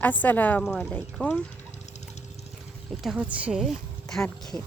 আসসালামু আলাইকুম। এটা হচ্ছে ধান ক্ষেত।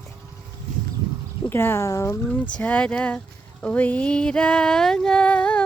গ্রাম ছাড়া ওই রাঙা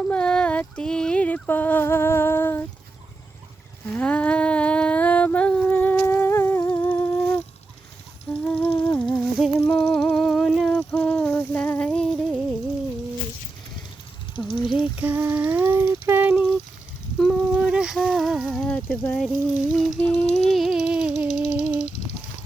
মাটির পথ। আমার মন ভোলাই রে। ওরে কার বাড়ি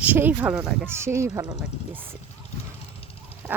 সেই ভালো লাগে, সেই ভালো লাগে গেছে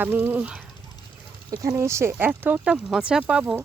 আমি এখানে এসে এতটা মজা পাবো,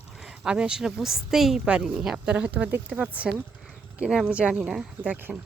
আমি আসলে বুঝতেই পারিনি। আপনারা হয়তো দেখতে পাচ্ছেন কিনা, আমি জানি না, দেখেন।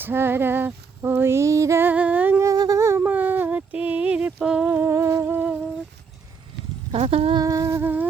ছাড়া ওই মাটির পর